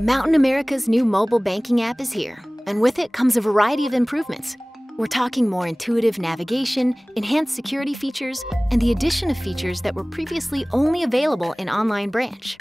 Mountain America's new mobile banking app is here, and with it comes a variety of improvements. We're talking more intuitive navigation, enhanced security features, and the addition of features that were previously only available in Online Branch.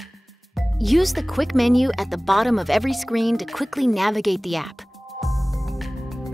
Use the quick menu at the bottom of every screen to quickly navigate the app.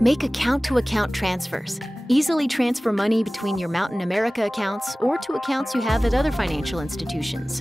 Make account-to-account transfers. Easily transfer money between your Mountain America accounts or to accounts you have at other financial institutions.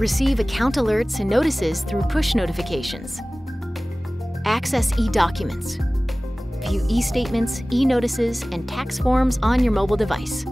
Receive account alerts and notices through push notifications. Access e-documents. View e-statements, e-notices, and tax forms on your mobile device.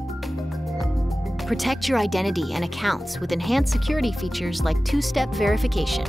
Protect your identity and accounts with enhanced security features like two-step verification.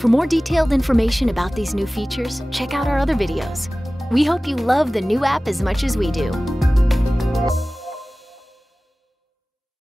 For more detailed information about these new features, check out our other videos. We hope you love the new app as much as we do.